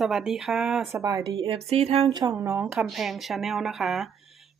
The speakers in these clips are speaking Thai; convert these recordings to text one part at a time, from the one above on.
สวัสดีค่ะ สบายดีเอฟซีทางช่องน้องคำแพงชาแนลนะคะ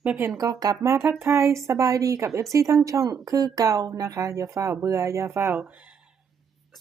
แม่เพนก็กลับมาทักทายสบายดีกับเอฟซีทั้งช่องคือเก่านะคะ อย่าเฝ้าเบื่ออย่าเฝ้า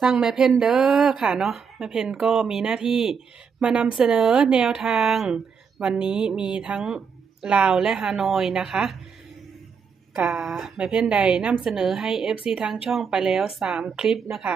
สั่งแม่เพนเด้อค่ะเนาะแม่เพนก็มีหน้าที่มานำเสนอแนวทาง วันนี้มีทั้งลาวและฮานอยนะคะกาแม่เพนใดนำเสนอให้ FC ทางช่องไปแล้ว 3 คลิปนะคะ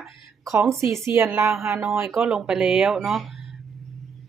ของซีเซียนลาวฮานอยก็ลงไปแล้วเนาะ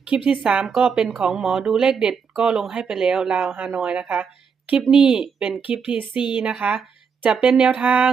คลิปที่สามก็เป็นของหมอดูเลขเด็ดก็ลงให้ไปแล้วลาวฮานอยนะคะ คลิปนี้เป็นคลิปที่สี่นะคะ จะเป็นแนวทาง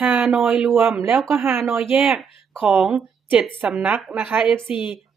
ฮานอยรวมแล้วก็ฮานอยแยกของเจ็ดสำนักนะคะ FC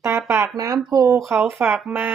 ตาปากน้ำโพเขาฝากมา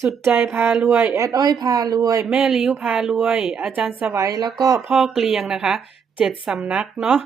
สุดใจพารวย แอดอ้อยพารวย แม่ลิ้วพารวย อาจารย์สวัยแล้วก็พ่อเกลียงนะคะเจ็ดสำนักเนาะ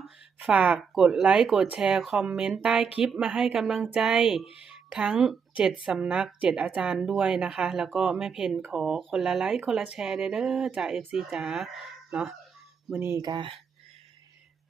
ฝากกดไลค์กดแชร์คอมเมนต์ใต้คลิปมาให้กำลังใจ ทั้งเจ็ดสำนักเจ็ดอาจารย์ด้วยนะคะ แล้วก็แม่เพนขอคนละไลค์คนละแชร์เด้อจ่าเอฟซีจ๋าเนาะมือนี้ก็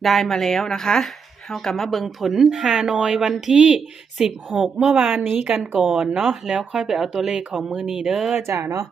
ได้มาแล้วนะคะเฮากลับมาเบิ่งผลฮานอยวันที่16เมื่อวานนี้กันก่อนเนาะแล้วค่อยไปเอาตัวเลขของมือนี้เด้อจ้าเนาะ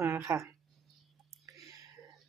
มาค่ะ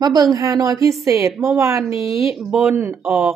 มาเบิงฮานอยพิเศษเมื่อวานนี้บนออก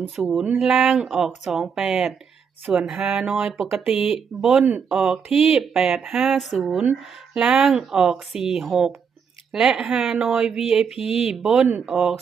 900 ล่างออก 28 ส่วนฮานอยปกติบนออกที่ 850 ล่างออก 46 และฮานอย VIP บนออก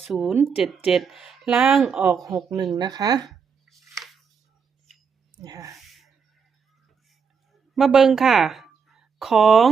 077 ล่างออก 61 นะคะนี่ค่ะมาเบิงค่ะ ของ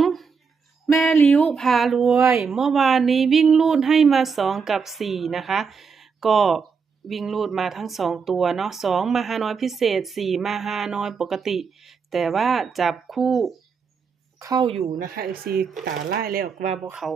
แม่ลิ้วพารวย เมื่อวานนี้วิ่งลูดให้มาสองกับสี่นะคะ ก็ วิ่งลูดมาทั้งสองตัวเนาะสองมาฮานอยพิเศษสี่มาฮานอยปกติ แต่ว่าจับคู่เข้าอยู่นะคะ FC ตาไล่แล้วว่าพวกเขา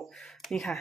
นี่ค่ะ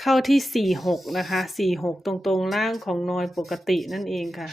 เข้าที่สี่หกนะคะสี่หกตรงๆล่างของนอยปกตินั่นเองค่ะ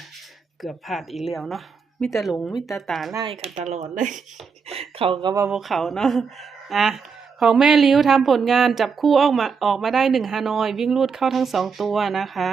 เกือบพลาดอีกแล้วเนาะมิต่หลงมิต่ตาไล่ค่ะตลอดเลย เขาก็ว่าพวกเขาเนาะอะของแม่ลิ้วทำผลงานจับคู่ออกมาออกมาได้หนึ่งฮานอย วิ่งลูดเข้าทั้งสองตัวนะคะ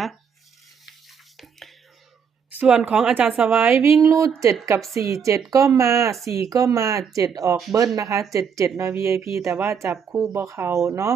ส่วนของอาจารย์สวัยวิ่งลูดเจ็ดกับสี่เจ็ดก็มาสี่ก็มาเจ็ดออกเบิ้ลนะคะเจ็ดเจ็ดนอย VIP แต่ว่าจับคู่บ่เขาเนาะ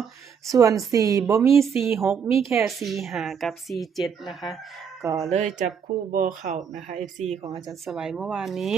ส่วนสี่บ่มีสี่หกมีแค่สี่หากับสี่เจ็ดนะคะ ก็เลยจับคู่บ่เขานะคะ FC ของอาจารย์สวัยเมื่อวานนี้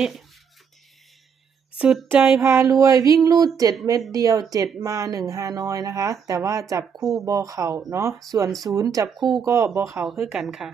สุดใจพารวยวิ่งลูดเจ็ดเม็ดเดียวเจ็ดมาหนึ่งฮานอยนะคะ แต่ว่าจับคู่บอเข่าเนาะส่วนศูนย์จับคู่ก็บอเข่าคือกันค่ะ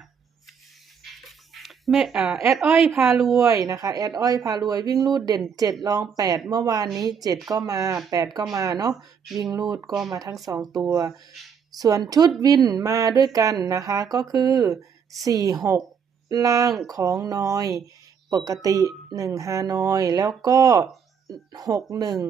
แม่อ่าแอดอ้อยพารวยนะคะ แอดอ้อยพารวยวิ่งลูดเด่นเจ็ดรองแปดเมื่อวานนี้เจ็ดก็มาแปดก็มาเนาะวิ่งลูดก็มาทั้งสองตัว ส่วนชุดวินมาด้วยกันนะคะก็คือสี่หกล่างของนอยปกติหนึ่งฮานอย แล้วก็หกหนึ่ง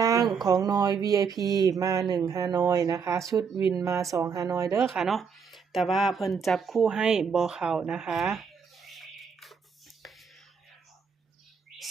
ล่างของนอย VIP มาหนึ่งฮานอยนะคะ ชุดวินมาสองฮานอยเด้อค่ะเนาะแต่ว่าเพิ่นจับคู่ให้บอเขานะคะ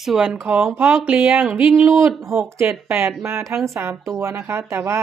ส่วนของพ่อเกลียงวิ่งลูดหกเจ็ดแปดมาทั้งสามตัวนะคะ แต่ว่า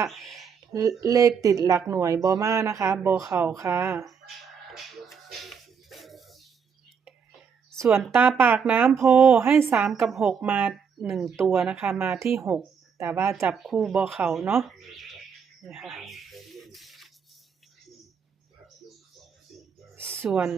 เลขติดหลักหน่วยบอมานะคะบอเข่าค่ะ ส่วนตาปากน้ำโพให้สามกับหกมาหนึ่งตัวนะคะ มาที่หกแต่ว่าจับคู่บอเข่าเนาะนี่ค่ะส่วน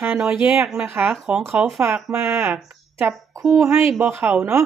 ฮานอยแยกนะคะ ของเขาฝากมา จับคู่ให้บอเขาเนาะ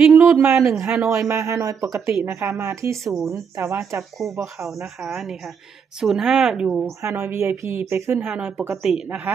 วิ่งลูดมาหนึ่งฮานอยมาฮานอยปกตินะคะ มาที่ศูนย์แต่ว่าจับคู่บอเขานะคะนี่ค่ะศูนย์ห้าอยู่ฮานอย VIP ไปขึ้นฮานอยปกตินะคะ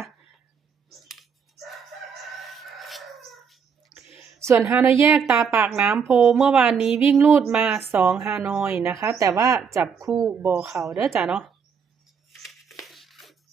ส่วนฮานอยแยกตาปากน้ำโพเมื่อวานนี้วิ่งลูดมาสองฮานอยนะคะ แต่ว่าจับคู่โบเขาเด้อจ้ะเนาะ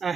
อะ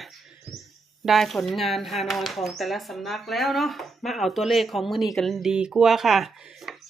ได้ผลงานฮานอยของแต่ละสำนักแล้วเนาะมาเอาตัวเลขของมือนีกันดีกว่าค่ะ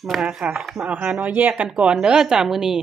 มาค่ะ มาเอาฮานอยแยกกันก่อนเด้อจ้ะมือนี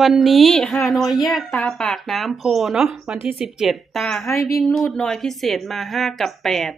วันนี้ฮานอยแยกตาปากน้ำโพเนาะวันที่สิบเจ็ดตาให้วิ่งลูดน้อยพิเศษมาห้ากับแปด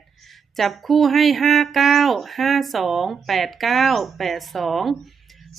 จับคู่ให้ห้าเก้าห้าสองแปดเก้าแปดสอง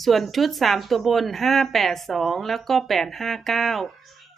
ส่วนชุดสามตัวบนห้าแปดสองแล้วก็แปดห้าเก้า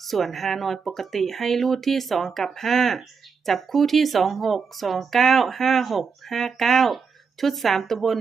ส่วนฮานอยปกติให้รูดที่สองกับห้า จับคู่ที่สองหกสองเก้าห้าหกห้าเก้าชุดสามตัวบน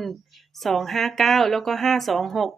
สองห้าเก้าแล้วก็ห้าสองหก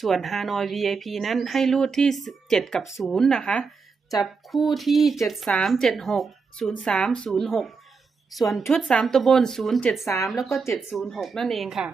ส่วนฮานอย VIP นั้นให้รูดที่เจ็ดกับศูนย์นะคะ จับคู่ที่เจ็ดสามเจ็ดหกศูนย์สามศูนย์หกส่วนชุดสามตัวบนศูนย์เจ็ดสามแล้วก็เจ็ดศูนย์หกนั่นเองค่ะ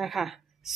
นะคะ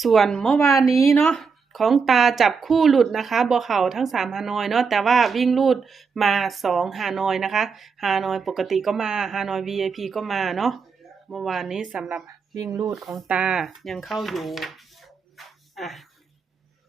ส่วนเมื่อวานนี้เนาะ ของตาจับคู่หลุดนะคะบอเข่าทั้งสามฮานอยเนาะแต่ว่าวิ่งลูดมาสองฮานอยนะคะฮานอยปกติก็มาฮานอย VIP ก็มาเนาะเมื่อวานนี้สำหรับวิ่งลูดของตายังเข้าอยู่อะ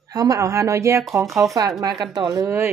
เข้ามาเอาฮานอยแยกของเขาฝากมากันต่อเลย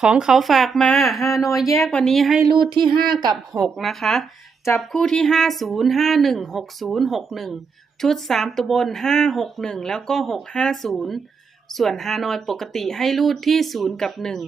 ของเขาฝากมาฮานอยแยกวันนี้ให้รูดที่ห้ากับหกนะคะ จับคู่ที่ห้าศูนย์ห้าหนึ่งหกศูนย์หกหนึ่งชุดสามตัวบนห้าหกหนึ่งแล้วก็หกห้าศูนย์ส่วนฮานอยปกติให้รูดที่ศูนย์กับหนึ่ง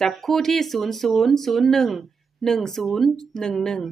จับคู่ที่ศูนย์ศูนย์ศูนย์หนึ่งหนึ่งศูนย์หนึ่งหนึ่ง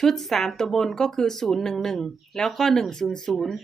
ชุดสามตัวบนก็คือศูนย์หนึ่งหนึ่งแล้วก็หนึ่งศูนย์ศูนย์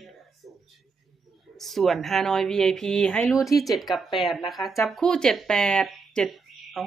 ส่วนฮานอย VIP ให้รูดที่เจ็ดกับแปดนะคะ จับคู่เจ็ดแปดเจ็ดเอา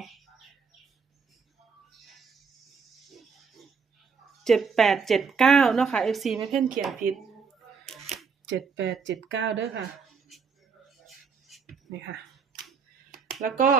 เจ็ดแปดเจ็ดเก้าเนาะค่ะ FC ไม่เพ่นเขียนผิดเจ็ดแปดเจ็ดเก้าเด้อค่ะ นี่ค่ะ แล้วก็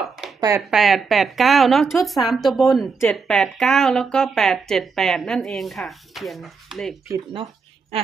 แปดแปดแปดเก้าเนาะชุดสามตัวบนเจ็ดแปดเก้าแล้วก็แปดเจ็ดแปดนั่นเองค่ะ เขียนเลขผิดเนาะอะ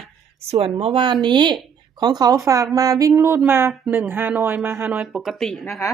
ส่วนเมื่อวานนี้ของเขาฝากมาวิ่งรูดมาหนึ่งฮานอยมาฮานอยปกตินะคะ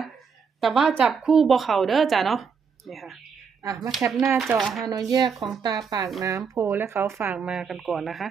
แต่ว่าจับคู่บอเขาเด้อจ้ะเนาะนี่ค่ะ อะมาแคปหน้าจอฮานอยแยกของตาปากน้ำโพและเขาฝากมากันก่อนนะคะ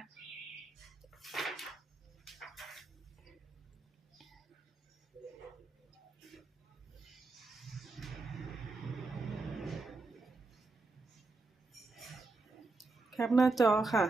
แคปหน้าจอค่ะ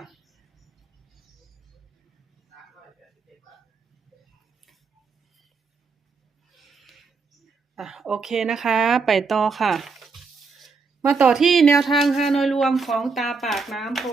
อะ โอเคนะคะ ไปต่อค่ะ มาต่อที่แนวทางฮานอยรวมของตาปากน้ำโพ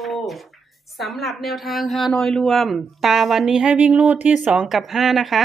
สำหรับแนวทางฮานอยรวม ตาวันนี้ให้วิ่งลูดที่ 2 กับ 5 นะคะ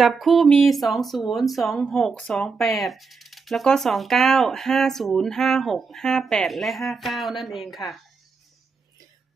จับคู่มี 2 0 2 6 2 8 แล้วก็ 2 9 5 0 5 6 5 8 และ 59 นั่นเองค่ะ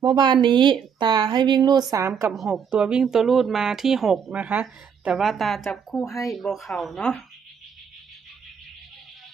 เมื่อวานนี้ตาให้วิ่งลูด 3 กับ 6 ตัววิ่งตัวลูดมาที่ 6 นะคะ แต่ว่าตาจับคู่ให้โบเข่าเนาะ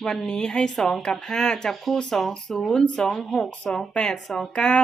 วันนี้ให้สองกับห้าจับคู่สองศูนย์สองหกสองแปดสองเก้า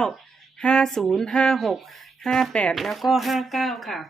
ห้าศูนย์ห้าหกห้าแปดแล้วก็ห้าเก้าค่ะ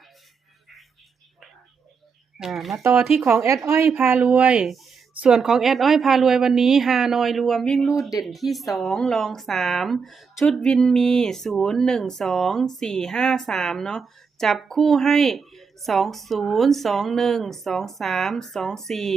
มาต่อที่ของแอดอ้อยพารวย ส่วนของแอดอ้อยพารวยวันนี้ฮานอยรวมวิ่งลูดเด่นที่สองรองสามชุดวินมีศูนย์หนึ่งสองสี่ห้าสามเนาะจับคู่ให้สองศูนย์สองหนึ่งสองสามสองสี่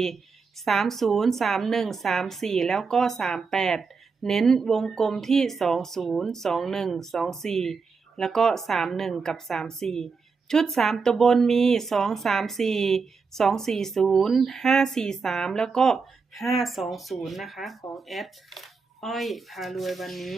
สามศูนย์สามหนึ่งสามสี่แล้วก็สามแปดเน้นวงกลมที่สองศูนย์สองหนึ่งสองสี่แล้วก็สามหนึ่งกับสามสี่ชุดสามตัวบนมีสองสามสี่สองสี่ศูนย์ห้าสี่สามแล้วก็ห้าสองศูนย์นะคะ ของแอดอ้อยพารวยวันนี้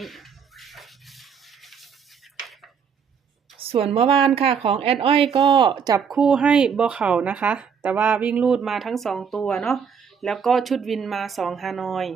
ส่วนเมื่อวานค่ะของแอดอ้อยก็จับคู่ให้บอเข่านะคะ แต่ว่าวิ่งลูดมาทั้งสองตัวเนาะ แล้วก็ชุดวินมาสองฮานอย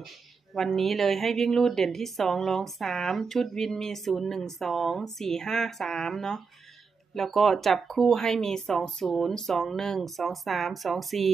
วันนี้เลยให้วิ่งลูดเด่นที่สองรองสามชุดวินมีศูนย์หนึ่งสองสี่ห้าสามเนาะแล้วก็จับคู่ให้มีสองศูนย์สองหนึ่งสองสามสองสี่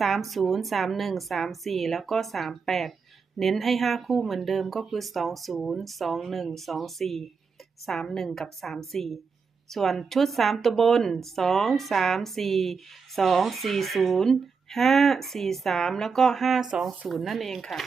สามศูนย์สามหนึ่งสามสี่แล้วก็สามแปดเน้นให้ห้าคู่เหมือนเดิมก็คือสองศูนย์สองหนึ่งสองสี่สามหนึ่งกับสามสี่ส่วนชุดสามตัวบนสองสามสี่สองสี่ศูนย์ ห้าสี่สามแล้วก็ห้าสองศูนย์นั่นเองค่ะ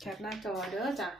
แคปหน้าจอเด้อจ้ะ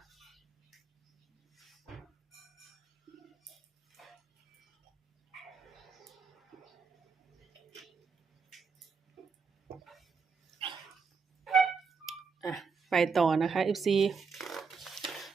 อะไปต่อนะคะ FC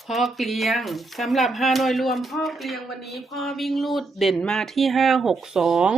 พ่อเกลียงสำหรับฮานอยรวมพ่อเกลียงวันนี้พ่อวิ่งลูดเด่นมาที่ห้าหกสอง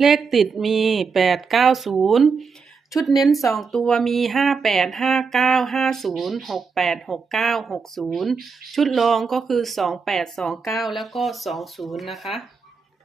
เลขติดมีแปดเก้าศูนย์ชุดเน้นสองตัวมีห้าแปดห้าเก้าห้าศูนย์หกแปดหกเก้าหกศูนย์ชุดรองก็คือสองแปดสองเก้าแล้วก็สองศูนย์นะคะ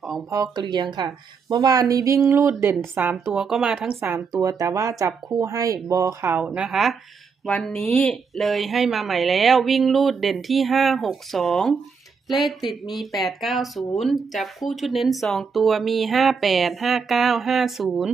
ของพ่อเกลียงค่ะ เมื่อวานนี้วิ่งลูดเด่นสามตัวก็มาทั้งสามตัว แต่ว่าจับคู่ให้บอเขานะคะ วันนี้เลยให้มาใหม่แล้ววิ่งลูดเด่นที่ห้าหกสองเลขติดมีแปดเก้าศูนย์จับคู่ชุดเน้นสองตัวมีห้าแปดห้าเก้าห้าศูนย์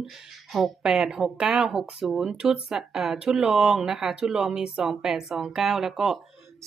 หกแปดหกเก้าหกศูนย์ชุดอ่าชุดรองนะคะ ชุดรองมีสองแปดสองเก้าแล้วก็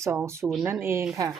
สองศูนย์นั่นเองค่ะ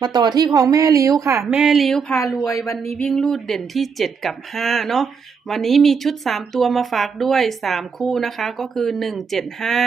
มาต่อที่ของแม่ลิ้วค่ะ แม่ลิ้วพารวย วันนี้วิ่งลูดเด่นที่เจ็ดกับห้าเนาะวันนี้มีชุดสามตัวมาฝากด้วยสามคู่นะคะ ก็คือหนึ่งเจ็ดห้า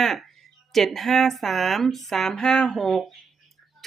เจ็ดห้าสามสามห้าหก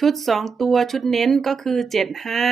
ชุดสองตัวชุดเน้นก็คือเจ็ดห้า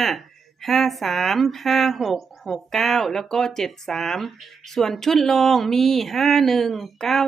ห้าสามห้าหกหกเก้าแล้วก็เจ็ดสามส่วนชุดรองมีห้าหนึ่งเก้า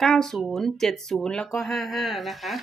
เก้าศูนย์เจ็ดศูนย์แล้วก็ห้าห้านะคะ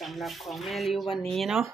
สำหรับของแม่ลิ้ววันนี้เนาะ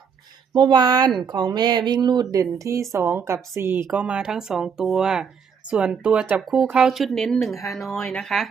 มื่อวานของแม่วิ่งลูดเด่นที่สองกับสี่ก็มาทั้งสองตัว ส่วนตัวจับคู่เข้าชุดเน้นหนึ่งฮานอยนะคะ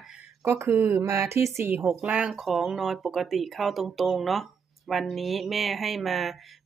ก็คือมาที่สี่หกล่างของนอยปกติเข้าตรงๆเนาะวันนี้แม่ให้มา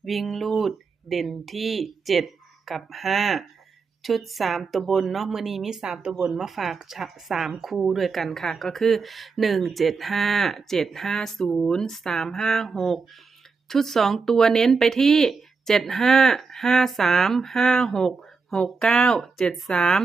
วิ่งลูดเด่นที่เจ็ดกับห้าชุดสามตัวบนเนาะมื่อนี้มีสามตัวบนมาฝากสามคู่ด้วยกันค่ะ ก็คือหนึ่งเจ็ดห้าเจ็ดห้าศูนย์สามห้าหก ชุดสองตัวเน้นไปที่เจ็ดห้าห้าสามห้าหกหกเก้าเจ็ดสาม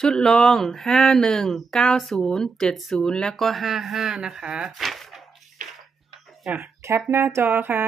ชุดลองห้าหนึ่งเก้าศูนย์เจ็ดศูนย์แล้วก็ห้าห้านะคะอะแคปหน้าจอค่ะ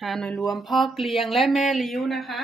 หาหน่วยรวมพ่อเกลียงและแม่ลิ้วนะคะ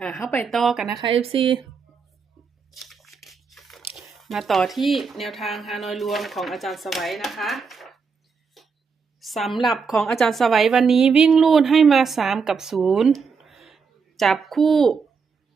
อะเข้าไปต่อกันนะคะ FC มาต่อที่แนวทางฮานอยรวมของอาจารย์สวัยนะคะสำหรับของอาจารย์สวัยวันนี้วิ่งลูดให้มาสามกับศูนย์จับคู่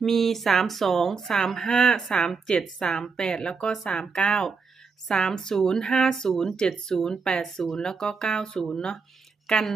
มีสามสองสามห้าสามเจ็ดสามแปดแล้วก็สามเก้าสามศูนย์ห้าศูนย์เจ็ดศูนย์แปดศูนย์แล้วก็เก้าศูนย์เนาะกัน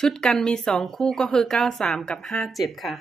ชุดกันมีสองคู่ก็คือเก้าสามกับห้าเจ็ดค่ะ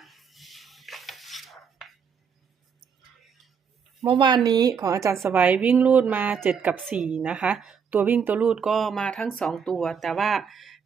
เมื่อวานนี้ของอาจารย์สวัยวิ่งลูดมาเจ็ดกับสี่นะคะ ตัววิ่งตัวลูดก็มาทั้งสองตัว แต่ว่า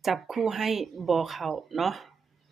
จับคู่ให้บอเขาเนาะ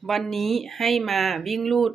วันนี้ให้มาวิ่งลูด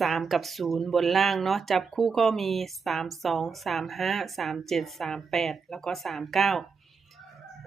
สามกับศูนย์บนล่างเนาะจับคู่ก็มีสามสองสามห้าสามเจ็ดสามแปดแล้วก็สามเก้า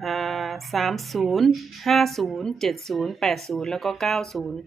อ่าสามศูนย์ห้าศูนย์เจ็ดศูนย์แปดศูนย์แล้วก็เก้าศูนย์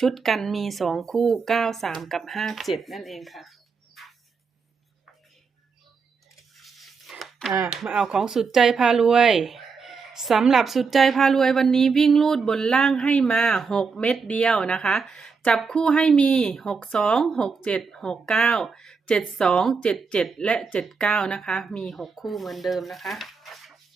ชุดกันมีสองคู่เก้าสามกับห้าเจ็ดนั่นเองค่ะ อ่ามาเอาของสุดใจพารวยสำหรับสุดใจพารวยวันนี้วิ่งลูดบนล่างให้มาหกเม็ดเดียวนะคะ จับคู่ให้มีหกสองหกเจ็ดหกเก้าเจ็ดสองเจ็ดเจ็ดและเจ็ดเก้านะคะ มีหกคู่เหมือนเดิมนะคะ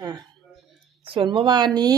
อ่าส่วนเมื่อวานนี้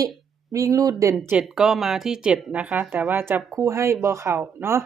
วิ่งลูดเด่นเจ็ดก็มาที่เจ็ดนะคะ แต่ว่าจับคู่ให้บอเข่าเนาะ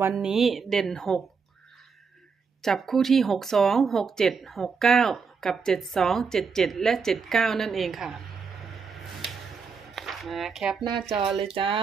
วันนี้เด่นหก จับคู่ที่หกสองหกเจ็ดหกเก้ากับเจ็ดสองเจ็ดเจ็ดและเจ็ดเก้านั่นเองค่ะ มาแคปหน้าจอเลยจ้า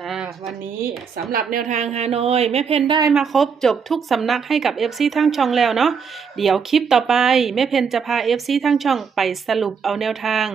อ่าวันนี้สำหรับแนวทางฮานอยแม่เพนได้มาครบจบทุกสำนักให้กับ FC ทั้งช่องแล้วเนาะเดี๋ยวคลิปต่อไปแม่เพนจะพา FC ทั้งช่องไปสรุปเอาแนวทาง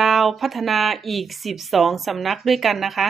ลาวพัฒนาอีก 12สำนักด้วยกันนะคะ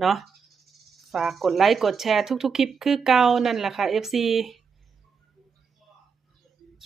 เนาะฝากกดไลค์กดแชร์ทุกๆ คลิปคือเก่านั่นแหละค่ะ FC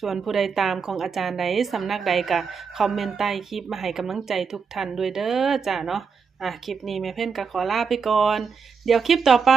ส่วนผู้ใดตามของอาจารย์ใดสำนักใดก็คอมเมนต์ใต้คลิปมาให้กำลังใจทุกท่านด้วยเด้อจ้าเนาะ อะคลิปนี้แม่เพ่นก็ขอลาไปก่อน เดี๋ยวคลิปต่อไป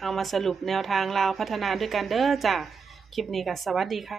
เอามาสรุปแนวทางเราพัฒนาด้วยกันเด้อจ้ะคลิปนี้ก็สวัสดีค่ะ